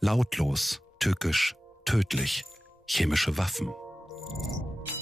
Lautlos, tückisch, tödlich. Chemische Waffen.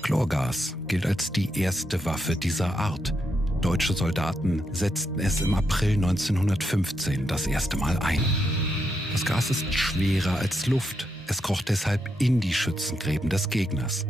Chlorgas gilt als die erste Waffe dieser Art. Deutsche Soldaten setzten es im April 1915 das erste Mal ein. Das Gas ist schwerer als Luft. Es kroch deshalb in die Schützengräben des Gegners.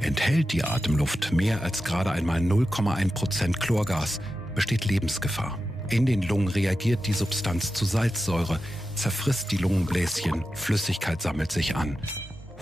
Enthält die Atemluft mehr als gerade einmal 0,1% Chlorgas, besteht Lebensgefahr. In den Lungen reagiert die Substanz zu Salzsäure, zerfrisst die Lungenbläschen, Flüssigkeit sammelt sich an.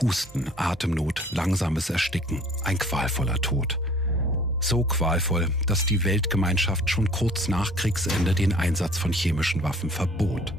Husten, Atemnot, langsames Ersticken, ein qualvoller Tod. So qualvoll, dass die Weltgemeinschaft schon kurz nach Kriegsende den Einsatz von chemischen Waffen verbot.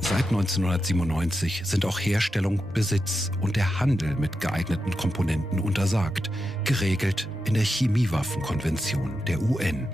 Seit 1997 sind auch Herstellung, Besitz und der Handel mit geeigneten Komponenten untersagt, geregelt in der Chemiewaffenkonvention der UN.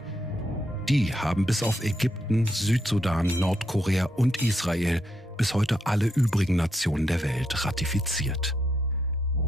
Die haben bis auf Ägypten, Südsudan, Nordkorea und Israel bis heute alle übrigen Nationen der Welt ratifiziert.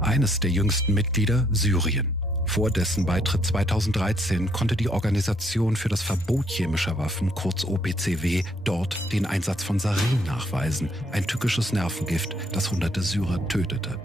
Eines der jüngsten Mitglieder, Syrien. Vor dessen Beitritt 2013 konnte die Organisation für das Verbot chemischer Waffen, kurz OPCW, dort den Einsatz von Sarin nachweisen, ein tückisches Nervengift, das hunderte Syrer tötete.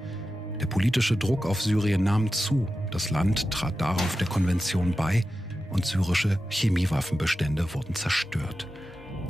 Der politische Druck auf Syrien nahm zu. Das Land trat darauf der Konvention bei und syrische Chemiewaffenbestände wurden zerstört.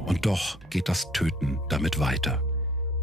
Und doch geht das Töten damit weiter.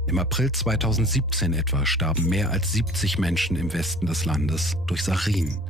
Im April 2017 etwa starben mehr als 70 Menschen im Westen des Landes durch Sarin.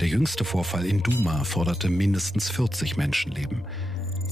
Der jüngste Vorfall in Duma forderte mindestens 40 Menschenleben.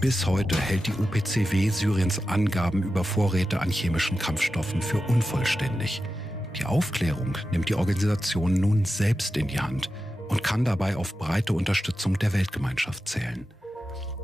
Bis heute hält die UPCW Syriens Angaben über Vorräte an chemischen Kampfstoffen für unvollständig. Die Aufklärung nimmt die Organisation nun selbst in die Hand und kann dabei auf breite Unterstützung der Weltgemeinschaft zählen.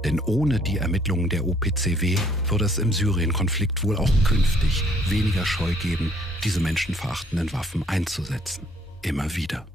Denn ohne die Ermittlungen der OPCW würde es im Syrien-Konflikt wohl auch künftig weniger Scheu geben, diese menschenverachtenden Waffen einzusetzen. Immer wieder.